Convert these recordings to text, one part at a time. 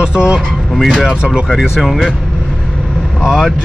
दोस्तों, उम्मीद है आप सब लोग खैरियत से होंगे। आज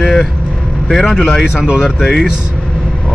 13 जुलाई सन 2023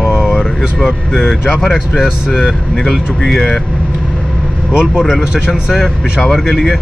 और इस वक्त जाफ़र एक्सप्रेस निकल चुकी है गोलपुर रेलवे स्टेशन से पिशावर के लिए।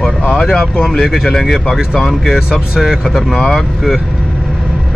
और आज आपको हम लेके चलेंगे पाकिस्तान के सबसे ख़तरनाक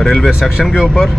रेलवे सेक्शन के ऊपर।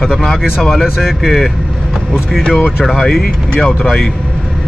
ख़तरनाक इस हवाले से कि उसकी जो चढ़ाई या उतराई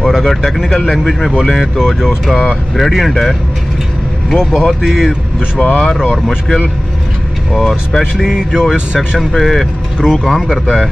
और अगर टेक्निकल लैंग्वेज में बोलें तो जो उसका ग्रेडियंट है, वो बहुत ही दुशवार और मुश्किल और स्पेशली जो इस सेक्शन पे क्रू काम करता है,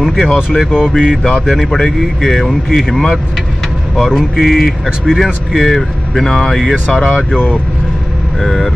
उनके हौसले को भी दाद देनी पड़ेगी कि उनकी हिम्मत और उनकी एक्सपीरियंस के बिना ये सारा जो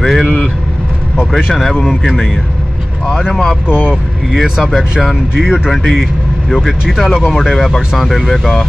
रेल ऑपरेशन है, वो मुमकिन नहीं है। आज हम आपको ये सब एक्शन जी यू ट्वेंटी जो कि चीता लोकोमोटिव है, पाकिस्तान रेलवे का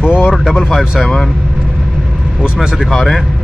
फोर डबल फाइव सेवन, उसमें से दिखा रहे हैं।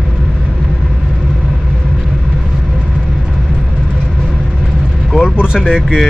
कोलपुर से लेके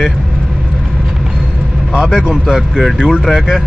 आबे गुम तक ड्यूल ट्रैक है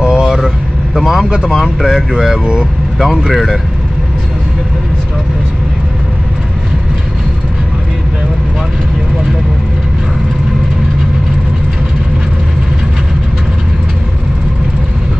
और तमाम का तमाम ट्रैक जो है वो डाउनग्रेड है।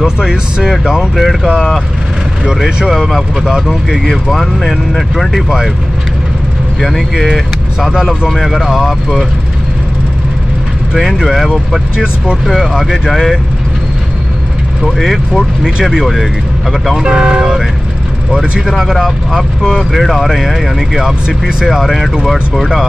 दोस्तों, इस डाउन ग्रेड का जो रेशो है मैं आपको बता दूँ कि ये वन इन ट्वेंटी फाइव यानी कि सादा लफ्ज़ों में अगर आप ट्रेन जो है वो 25 फुट आगे जाए तो एक फुट नीचे भी हो जाएगी, अगर डाउन ग्रेड में जा रहे हैं। और इसी तरह अगर आप अप ग्रेड आ रहे हैं, यानी कि आप सिपी से आ रहे हैं टू वर्ड्स कोयटा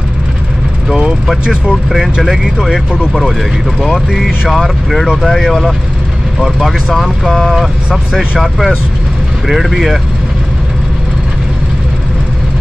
तो 25 फुट ट्रेन चलेगी तो एक फुट ऊपर हो जाएगी। तो बहुत ही शार्प ग्रेड होता है ये वाला। और पाकिस्तान का सबसे शार्पेस्ट ग्रेड भी है।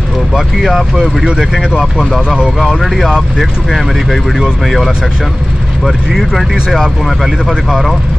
तो बाकी आप वीडियो देखेंगे तो आपको अंदाज़ा होगा। ऑलरेडी आप देख चुके हैं मेरी कई वीडियोस में ये वाला सेक्शन पर जी ट्वेंटी से आपको मैं पहली दफ़ा दिखा रहा हूँ।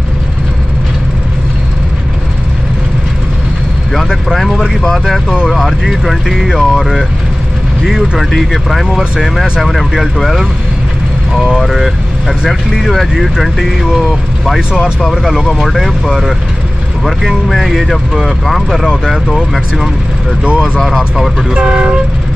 जहाँ तक प्राइम ओवर की बात है तो आर जी ट्वेंटी और जी यू ट्वेंटी के प्राइम ओवर सेम है seven F D L twelve और एग्जैक्टली जो है जी ट्वेंटी वो 2200 हॉर्स पावर का लोकोमोटिव पर वर्किंग में ये जब काम कर रहा होता है तो मैक्सिमम 2000 हॉर्स पावर प्रोड्यूस करता है।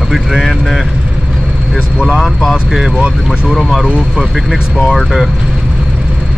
अभी ट्रेन इस बोलान पास के बहुत मशहूर मरूफ पिकनिक स्पॉट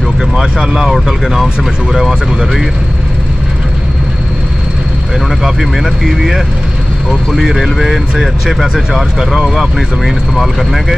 जो कि माशाल्लाह होटल के नाम से मशहूर है, वहाँ से गुजर रही है। इन्होंने काफ़ी मेहनत की हुई है। और होपफुली रेलवे इनसे अच्छे पैसे चार्ज कर रहा होगा अपनी ज़मीन इस्तेमाल करने के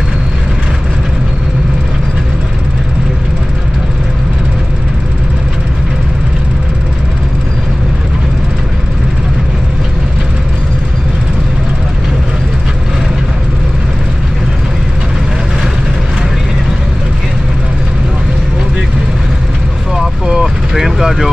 ट्रेन का जो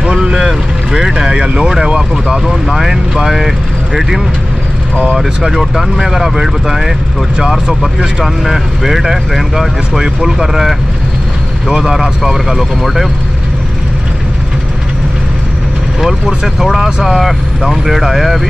फुल वेट है या लोड है वो आपको बता दूँ नाइन बाय एटीन और इसका जो टन में अगर आप वेट बताएँ तो 432 टन वेट है ट्रेन का, जिसको ये पुल कर रहा है 2000 हार्स पावर का लोकोमोटिव कोलपुर से थोड़ा सा डाउनग्रेड आया है अभी,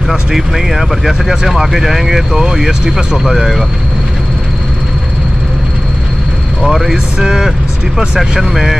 इतना स्टीप नहीं है, पर जैसे जैसे हम आगे जाएँगे तो ये स्टीपेस्ट होता जाएगा। और इस स्टीपस्ट सेक्शन में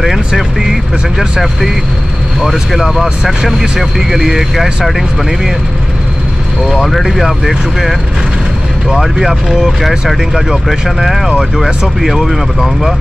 ट्रेन सेफ्टी, पैसेंजर सेफ्टी और इसके अलावा सेक्शन की सेफ्टी के लिए कैश साइडिंग्स बनी हुई हैं। वो ऑलरेडी भी आप देख चुके हैं। तो आज भी आपको कैश साइडिंग का जो ऑपरेशन है और जो एसओपी है, वो भी मैं बताऊँगा।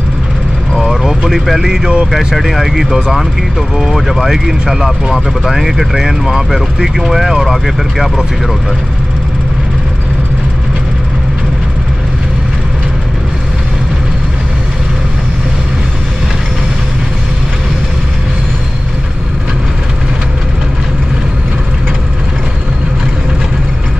और होपफुली पहली जो कैश साइडिंग आएगी दोजान की तो वो जब आएगी, इंशाल्लाह आपको वहाँ पे बताएँगे कि ट्रेन वहाँ पे रुकती क्यों है और आगे फिर क्या प्रोसीजर होता है।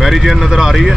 मैरीजेन नज़र आ रही है।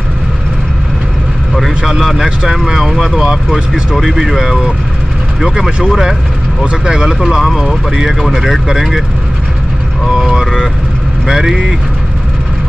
और इन नेक्स्ट टाइम मैं आऊँगा तो आपको इसकी स्टोरी भी जो है वो जो कि मशहूर है हो सकता है गलत आम हो पर यह है कि वो नरेट करेंगे। और मैरी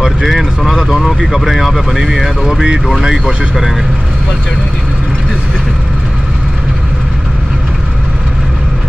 और जैन सुना था दोनों की कब्रें यहाँ पे बनी हुई हैं तो वो भी ढूँढने की कोशिश करेंगे।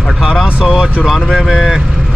अठारह सौ चौरानवे में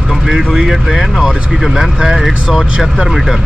कंप्लीट हुई है ट्रेन और इसकी जो लेंथ है एक सौ छिहत्तर मीटर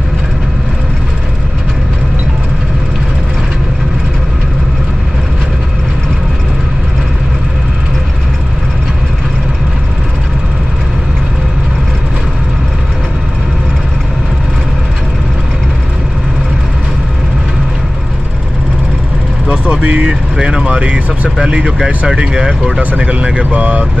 अभी ट्रेन हमारी सबसे पहली जो कैच साइडिंग है, कोयटा से निकलने के बाद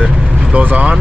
दोजान।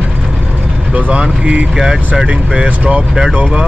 दोजान की कैच साइडिंग पे स्टॉप डेड होगा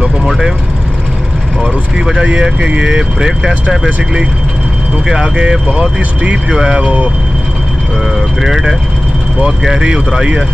लोकोमोटिव। और उसकी वजह ये है कि ये ब्रेक टेस्ट है बेसिकली क्योंकि आगे बहुत ही स्टीप जो है वो ग्रेड है। बहुत गहरी उतराई है।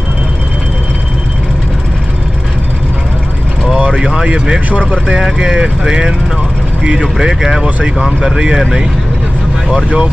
और यहाँ ये मेक श्योर करते हैं कि ट्रेन की जो ब्रेक है, वो सही काम कर रही है नहीं। और जो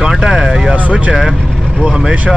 कांटा है या स्विच है, वो हमेशा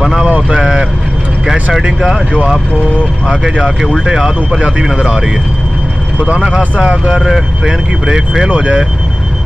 बना हुआ होता है कैच साइडिंग का, जो आपको आगे जाके उल्टे हाथ ऊपर जाती हुई नज़र आ रही है। खुदा ना खासा अगर ट्रेन की ब्रेक फेल हो जाए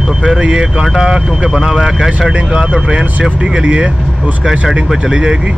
तो फिर ये कांटा क्योंकि बना हुआ है कैच साइडिंग का तो ट्रेन सेफ्टी के लिए उस कैच साइडिंग पर चली जाएगी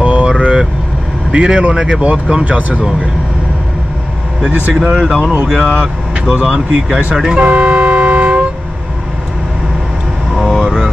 और डी रेल होने के बहुत कम चांसेस होंगे। जी सिग्नल डाउन हो गया दोजान की कैच साइडिंग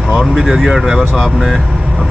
हॉर्न भी दे दिया, ड्राइवर साहब ने।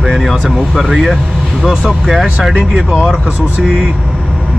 ट्रेन यहाँ से मूव कर रही है। तो दोस्तों कैश साइडिंग की एक और खसूसी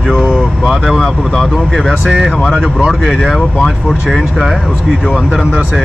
जो बात है, वो मैं आपको बता दूँ कि वैसे हमारा जो ब्रॉड गेज है, वो पाँच फुट छः इंच का है। उसकी जो अंदर अंदर से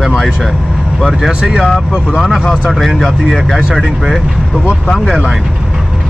पैमाइश है। पर जैसे ही आप खुदा न खास्ता ट्रेन जाती है कैश साइडिंग पे तो वो तंग है लाइन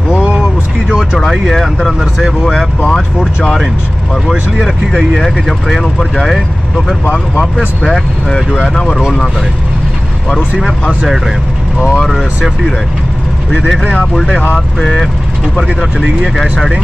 वो उसकी जो चौड़ाई है अंदर अंदर से, वो है पाँच फुट चार इंच। और वो इसलिए रखी गई है कि जब ट्रेन ऊपर जाए तो फिर वापस बैक जो है ना, वो रोल ना करे। और उसी में फंस जाए ट्रेन और सेफ्टी रहे। तो ये देख रहे हैं आप, उल्टे हाथ पे ऊपर की तरफ़ चली गई है कैश साइडिंग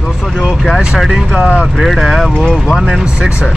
दोस्तों, जो कैश साइडिंग का ग्रेड है, वो वन एंड सिक्स है।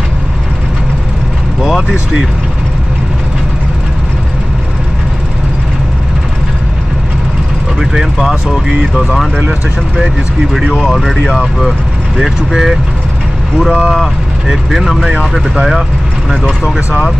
बहुत ही स्टीप अभी ट्रेन पास होगी दोजान रेलवे स्टेशन पे, जिसकी वीडियो ऑलरेडी आप देख चुके पूरा एक दिन हमने यहाँ पे बिताया अपने दोस्तों के साथ।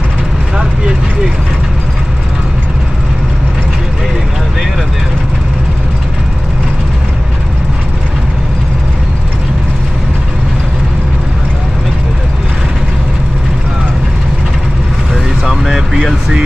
सामने पीएलसी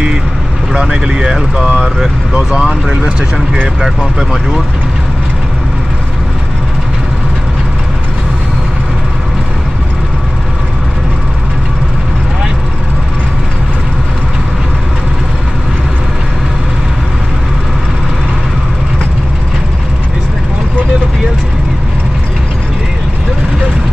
उड़ाने के लिए एहलकार दोजान रेलवे स्टेशन के प्लेटफॉर्म पे मौजूद।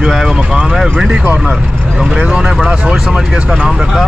जो है वो मकाम है विंडी कॉर्नर तो अंग्रेज़ों ने बड़ा सोच समझ के इसका नाम रखा।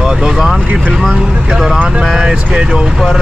और दोजान की फिल्मिंग के दौरान मैं इसके जो ऊपर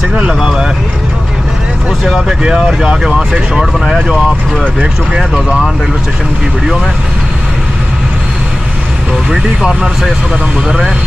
सिग्नल लगा हुआ है, उस जगह पे गया और जाके वहाँ से एक शॉट बनाया जो आप देख चुके हैं दोजान रेलवे स्टेशन की वीडियो में। तो विंडी कॉर्नर से इस वक्त हम गुजर रहे हैं।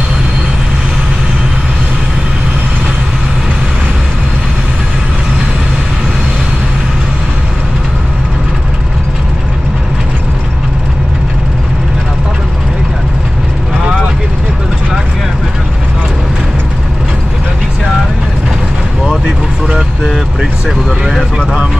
ब्रिज से गुजर रहे हैं इस वक्त हम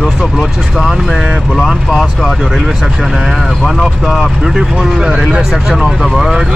दोस्तों बलूचिस्तान में बुलान पास का जो रेलवे सेक्शन है one of the beautiful railway section of the world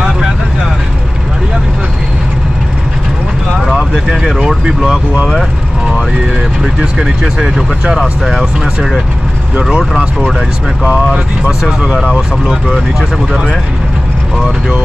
और आप देखें कि रोड भी ब्लॉक हुआ हुआ है और ये ब्रिजेस के नीचे से जो कच्चा रास्ता है उसमें से जो रोड ट्रांसपोर्ट है जिसमें कार बसेस वगैरह वो सब लोग नीचे से गुजर रहे हैं। और जो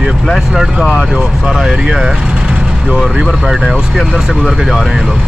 ये फ्लैश फ्लड का जो सारा एरिया है जो रिवर बेड है, उसके अंदर से गुजर के जा रहे हैं लोग।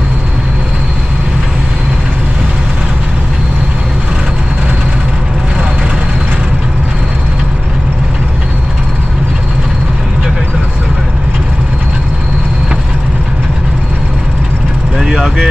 जी, आगे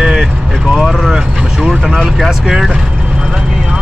एक और मशहूर टनल कैस्केड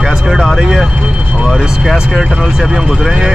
कैस्केड आ रही है और इस कैस्केड टनल से अभी हम गुजरेंगे।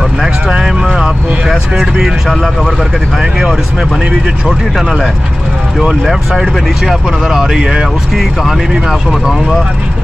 और नेक्स्ट टाइम आपको कैस्केड भी इंशाल्लाह कवर करके दिखाएँगे और इसमें बनी हुई जो छोटी टनल है जो लेफ़्ट साइड पे नीचे आपको नज़र आ रही है उसकी कहानी भी मैं आपको बताऊँगा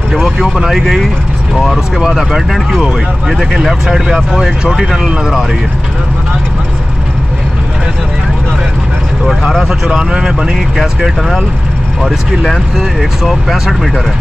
कि वो क्यों बनाई गई और उसके बाद अबेंडेंट क्यों हो गई। ये देखें लेफ़्ट साइड पे आपको एक छोटी टनल नज़र आ रही है। तो अठारह सौ चौरानवे में बनी कैस्केड टनल और इसकी लेंथ एक सौ पैंसठ मीटर है।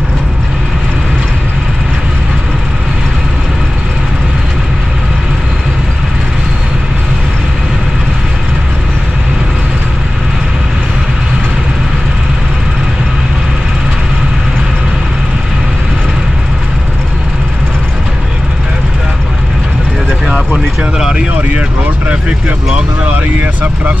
आपको नीचे नज़र आ रही है और ये रोड ट्रैफ़िक ब्लॉक नज़र आ रही है, सब ट्रक्स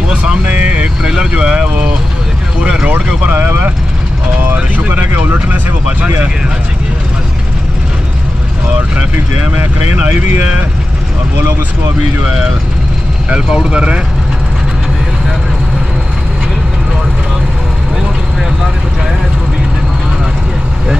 वो सामने एक ट्रेलर जो है, वो पूरे रोड के ऊपर आया हुआ है और शुक्र है कि उलटने से वो बच गया है। और ट्रैफ़िक जैम है क्रेन आई हुई है और वो लोग उसको अभी जो है हेल्प आउट कर रहे हैं।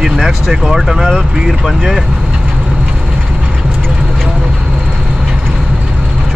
जी नेक्स्ट एक और टनल पीर पंजे।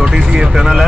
छोटी सी एक टनल है।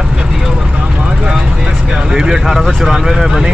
ये भी अठारह सौ चौरानवे में बनी।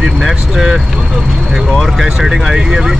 जी नेक्स्ट एक और कैश सेटिंग आएगी अभी।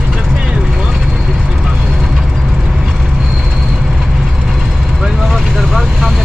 दरबार सामने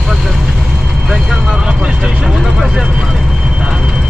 मारना पड़ता है।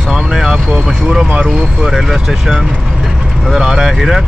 सामने आपको मशहूर मरूफ रेलवे स्टेशन नज़र आ रहा है हिरक।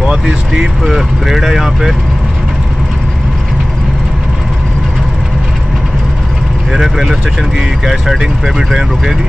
बहुत ही स्टीप ग्रेड है यहाँ पे। हिरक रेलवे स्टेशन की कैश साइडिंग पे भी ट्रेन रुकेगी।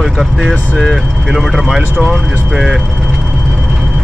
किलोमीटर माइलस्टोन, जिस पे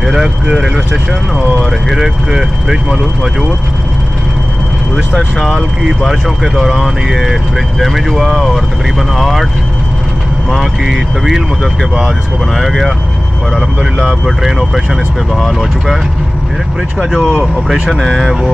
हिरक रेलवे स्टेशन और हिरक ब्रिज मौजूद। गुज्त साल की बारिशों के दौरान ये ब्रिज डैमेज हुआ और तकरीबन आठ माह की तवील मुद्दत के बाद इसको बनाया गया और अलहमदिल्ला अब ट्रेन ऑपरेशन इस पर बहाल हो चुका है। हिरक ब्रिज का जो ऑपरेशन है, वो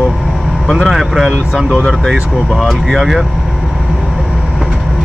15 अप्रैल सन 2023 को बहाल किया गया,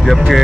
जबकि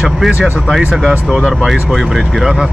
छब्बीस या सत्ताईस अगस्त 2022 को ये ब्रिज गिरा था।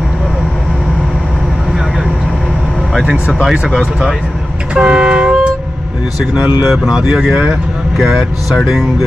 आई थिंक सत्ताईस अगस्त था। ये सिग्नल बना दिया गया है कैच साइडिंग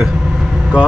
का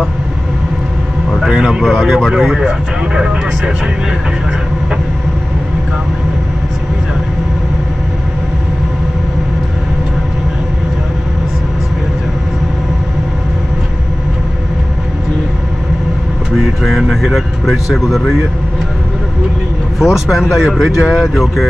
और ट्रेन अब आगे बढ़ रही है। अभी ट्रेन हिरक ब्रिज से गुजर रही है। फोर स्पैन का ये ब्रिज है जो कि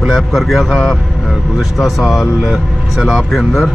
फ्लैप कर गया था गुज्त साल सैलाब के अंदर।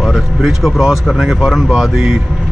और इस ब्रिज को क्रॉस करने के फ़ौर बाद ही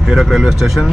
हिरक रेलवे स्टेशन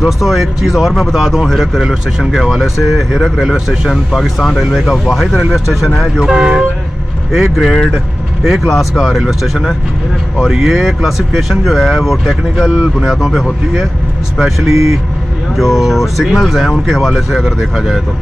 दोस्तों, एक चीज़ और मैं बता दूँ हिरक रेलवे स्टेशन के हवाले से। Hirok railway station Pakistan railway का वाहिद रेलवे स्टेशन है जो कि ए ग्रेड ए क्लास का रेलवे स्टेशन है। और ये क्लासिफिकेशन जो है, वो टेक्निकल बुनियादों पे होती है। स्पेशली जो सिग्नल्स हैं, उनके हवाले से अगर देखा जाए तो।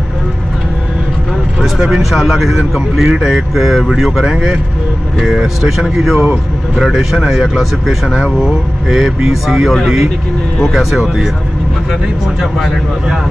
तो इस पर भी इंशाल्लाह किसी दिन कंप्लीट एक वीडियो करेंगे। कि स्टेशन की जो ग्रेडेशन है या क्लासिफिकेशन है, वो ए बी सी और डी वो कैसे होती है मतलब नहीं पहुँचा पायलट वाला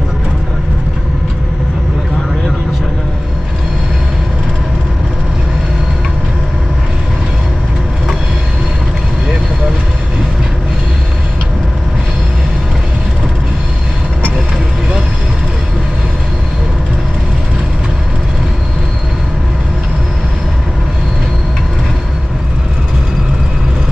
जी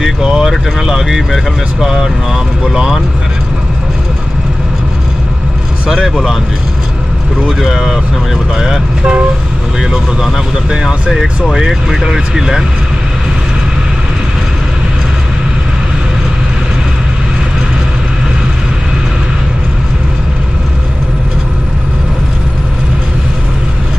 एक और टनल आ गई, मेरे ख्याल में इसका नाम बुलान। सरे बुलान जी। क्रू जो है, उसने मुझे बताया तो ये लोग रोज़ाना गुजरते हैं यहाँ से। 101 मीटर इसकी लेंथ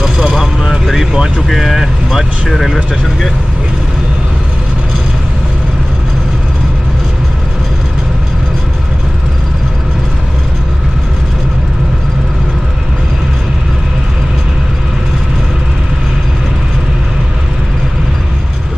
दोस्तों अब हम करीब पहुँच चुके हैं मच्छ रेलवे स्टेशन के।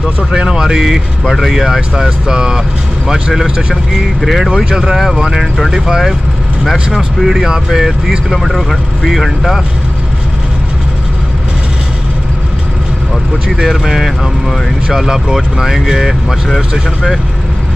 दोस्तों, ट्रेन हमारी बढ़ रही है आहिस्ता आहिस्ता। मच रेलवे स्टेशन की ग्रेड वही चल रहा है, one and twenty five. Maximum speed यहाँ पे तीस किलोमीटर फ़ी घंटा और कुछ ही देर में हम, इंशाल्लाह अप्रोच बनाएँगे मच रेलवे स्टेशन पे।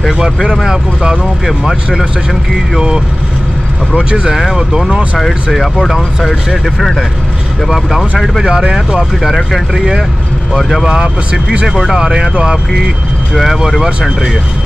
एक बार फिर मैं आपको बता दूँ कि मच रेलवे स्टेशन की जो अप्रोचेज़ हैं, वो दोनों साइड से अप और डाउन साइड से डिफरेंट हैं। जब आप डाउन साइड पे जा रहे हैं तो आपकी डायरेक्ट एंट्री है, और जब आप सिपी से कोटा आ रहे हैं तो आपकी जो है, वो रिवर्स एंट्री है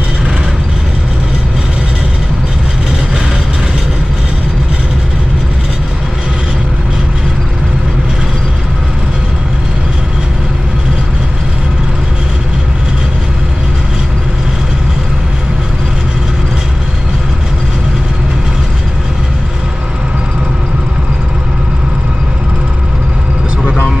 इस वक्त हम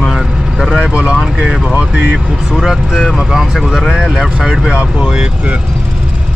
दर्रा बोलान के बहुत ही खूबसूरत मकाम से गुजर रहे हैं। लेफ़्ट साइड पे आपको एक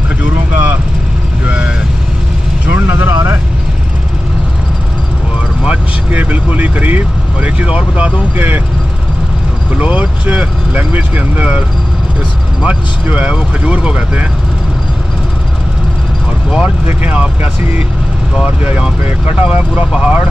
खजूरों का जो है, झुंड नज़र आ रहा है। और मच्छ के बिल्कुल ही करीब। और एक चीज़ और बता दूँ कि बलोच लैंग्वेज के अंदर इस मच्छ जो है, वो खजूर को कहते हैं। और गॉर्ज देखें आप कैसी गॉर्ज है। यहाँ पे कटा हुआ है पूरा पहाड़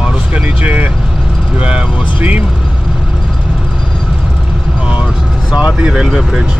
और उसके नीचे जो है वो स्ट्रीम और साथ ही रेलवे ब्रिज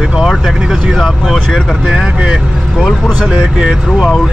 एक और टेक्निकल चीज़ आपको शेयर करते हैं कि कोलपुर से लेके थ्रू आउट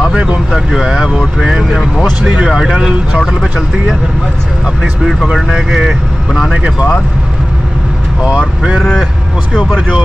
आबे गुम तक जो है वो ट्रेन मोस्टली जो है आइडल शॉटल पे चलती है, अपनी स्पीड पकड़ने के, बनाने के बाद। और फिर उसके ऊपर जो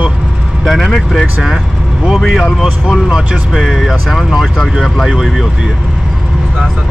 डायनेमिक ब्रेक्स हैं, वो भी ऑलमोस्ट फुल नॉचेस पे या सेवन नॉच तक जो है अप्लाई हुई हुई होती है।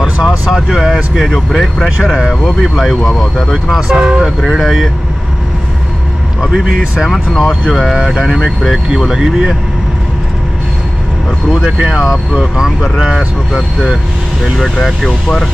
और साथ साथ जो है इसके जो ब्रेक प्रेशर है वो भी अप्लाई हुआ हुआ होता है। तो इतना सख्त ग्रेड है ये। अभी भी सेवन्थ नॉच जो है डायनेमिक ब्रेक की वो लगी हुई है। और क्रू देखें आप काम कर रहा है इस वक्त रेलवे ट्रैक के ऊपर।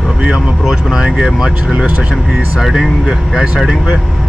तो अभी हम अप्रोच बनाएँगे मच्छ रेलवे स्टेशन की साइडिंग कैच साइडिंग पे।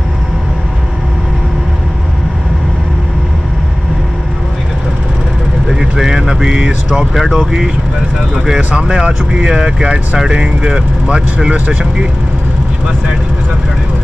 देखिए ट्रेन अभी स्टॉप डेड होगी क्योंकि सामने आ चुकी है catch siding Mach railway station की। बस साइडिंग के साथ खड़े हो।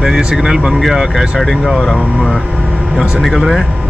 नहीं जी सिग्नल बन गया कैच साइडिंग का और हम यहाँ से निकल रहे हैं।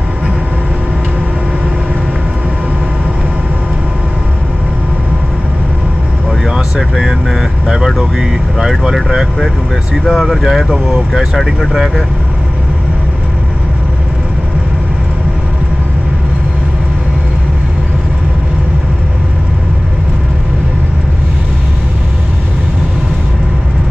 और यहाँ से ट्रेन डाइवर्ट होगी राइट वाले ट्रैक पे क्योंकि सीधा अगर जाए तो वो कैच साइडिंग का ट्रैक है।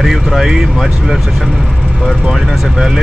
गहरी उतराई रेलवे स्टेशन पर पहुँचने से पहले।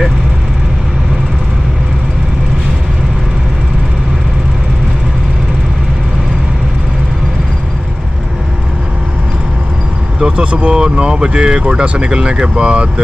दोस्तों, सुबह 9 बजे कोटा से निकलने के बाद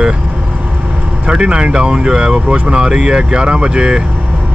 39 डाउन जो है वो अप्रोच बना रही है। 11 बजे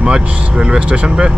मच रेलवे स्टेशन पे।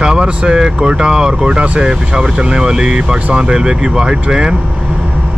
पेशावर से कोयटा और कोयटा से पेशावर चलने वाली पाकिस्तान रेलवे की वाहिद ट्रेन,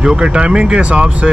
जो कि टाइमिंग के हिसाब से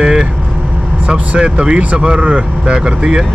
सबसे तवील सफ़र तय करती है।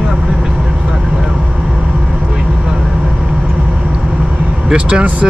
डिस्टेंस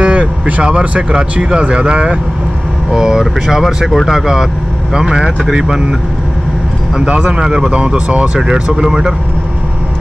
पेशावर से कराची का ज़्यादा है और पेशावर से कोयटा का कम है। तकरीबन अंदाज़ा मैं अगर बताऊँ तो 100 से 150 किलोमीटर।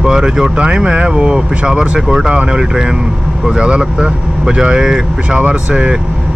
पर जो टाइम है, वो पिशावर से कोयटा आने वाली ट्रेन को ज़्यादा लगता है, बजाय पिशावर से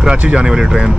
कराची जाने वाली ट्रेन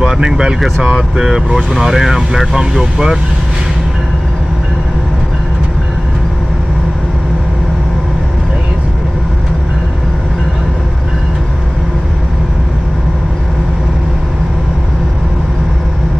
वार्निंग बेल के साथ अप्रोच बना रहे हैं हम प्लेटफॉर्म के ऊपर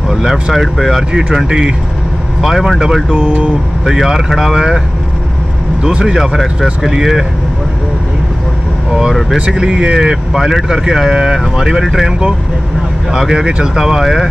और लेफ़्ट साइड पे R G twenty five one double two तैयार खड़ा हुआ है। दूसरी जाफ़र एक्सप्रेस के लिए। और बेसिकली ये पायलट करके आया है हमारी वाली ट्रेन को। आगे आगे चलता हुआ आया है।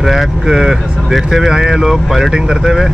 ट्रैक देखते हुए आए हैं लोग पायलटिंग करते हुए।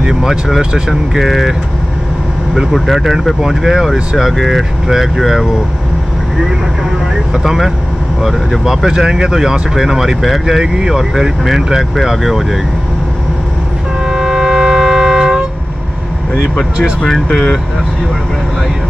जी, मच रेलवे स्टेशन के बिल्कुल डेड एंड पे पहुँच गए और इससे आगे ट्रैक जो है वो ख़त्म है। और जब वापस जाएँगे तो यहाँ से ट्रेन हमारी बैक जाएगी और फिर मेन ट्रैक पे आगे हो जाएगी। ये 25 मिनट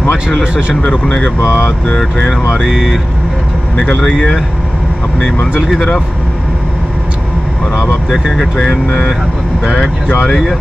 मच रेलवे स्टेशन पे रुकने के बाद ट्रेन हमारी निकल रही है अपनी मंजिल की तरफ़। और अब आप देखें कि ट्रेन बैक जा रही है।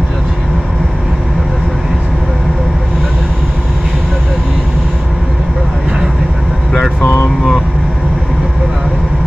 प्लेटफॉर्म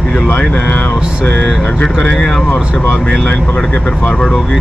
की जो लाइन है, उससे एग्जिट करेंगे हम और उसके बाद मेन लाइन पकड़ के फिर फॉरवर्ड होगी।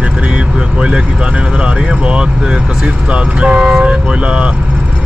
के करीब कोयले की गाने नज़र आ रही हैं। बहुत कसीर ताज में से कोयला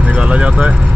निकाला जाता है।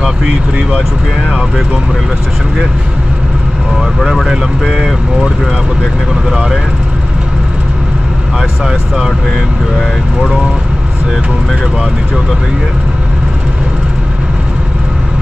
काफ़ी करीब आ चुके हैं आबे गुम रेलवे स्टेशन के। और बड़े बड़े लंबे मोड़ जो है आपको देखने को नज़र आ रहे हैं। आहिस्ता आहिस्ता ट्रेन जो है इन मोड़ों से घूमने के बाद नीचे उतर रही है।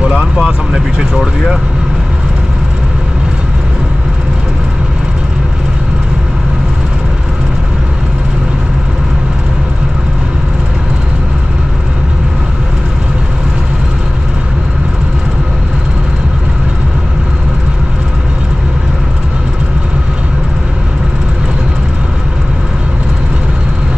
बोलान पास हमने पीछे छोड़ दिया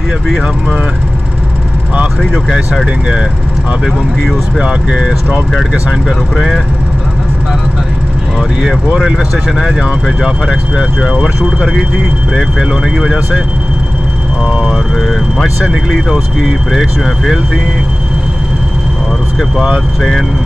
जी अभी हम आखिरी जो कैश साइडिंग है आबे गुम की उस पर आके स्टॉप डेड के साइन पे रुक रहे हैं। और ये वो रेलवे स्टेशन है जहाँ पे जाफ़र एक्सप्रेस जो है ओवरशूट कर गई थी, ब्रेक फेल होने की वजह से। और मच से निकली तो उसकी ब्रेक्स जो हैं फेल थी। और उसके बाद ट्रेन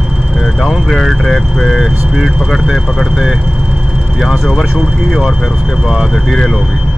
डाउन ग्रेड ट्रैक पे स्पीड पकड़ते पकड़ते यहाँ से ओवरशूट की और फिर उसके बाद डीरेल हो गई।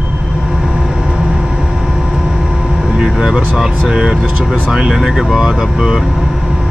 जी, ड्राइवर साहब से रजिस्टर पे साइन लेने के बाद अब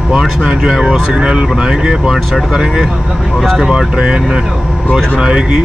पॉइंट्स मैन जो है वो सिग्नल बनाएँगे, पॉइंट सेट करेंगे और उसके बाद ट्रेन अप्रोच बनाएगी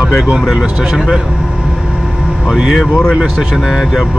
आबे गुम रेलवे स्टेशन पे। और ये वो रेलवे स्टेशन है जब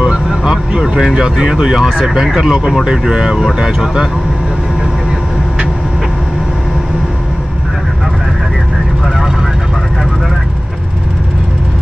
अप ट्रेन जाती हैं तो यहाँ से बैंकर लोकोमोटिव जो है वो अटैच होता है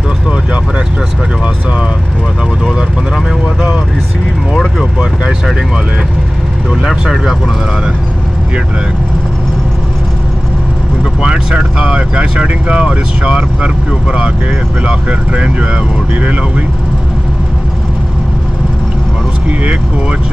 दोस्तों जाफ़र एक्सप्रेस का जो हादसा हुआ था, वो 2015 में हुआ था और इसी मोड़ के ऊपर काई साइडिंग वाले जो लेफ़्ट साइड पे आपको नज़र आ रहा है, ये ट्रैक उनका पॉइंट सेट था काई साइडिंग का और इस शार्प कर्व के ऊपर आके बिल आखिर ट्रेन जो है वो डीरेल हो गई। और उसकी एक कोच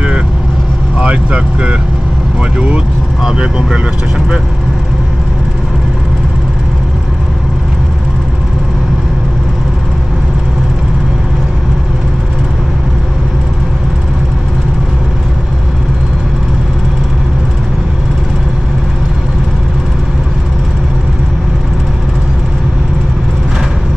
आज तक मौजूद आगे गुम रेलवे स्टेशन पे।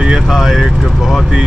दोस्तों ये था एक बहुत ही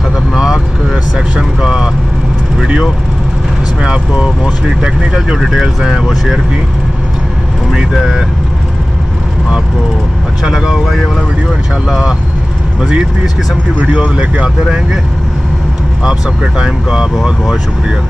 ख़तरनाक सेक्शन का वीडियो जिसमें आपको मोस्टली टेक्निकल जो डिटेल्स हैं वो शेयर की। उम्मीद है आपको अच्छा लगा होगा ये वाला वीडियो इंशाल्लाह मज़ीद भी इस किस्म की वीडियोस लेके आते रहेंगे। आप सबके टाइम का बहुत बहुत शुक्रिया।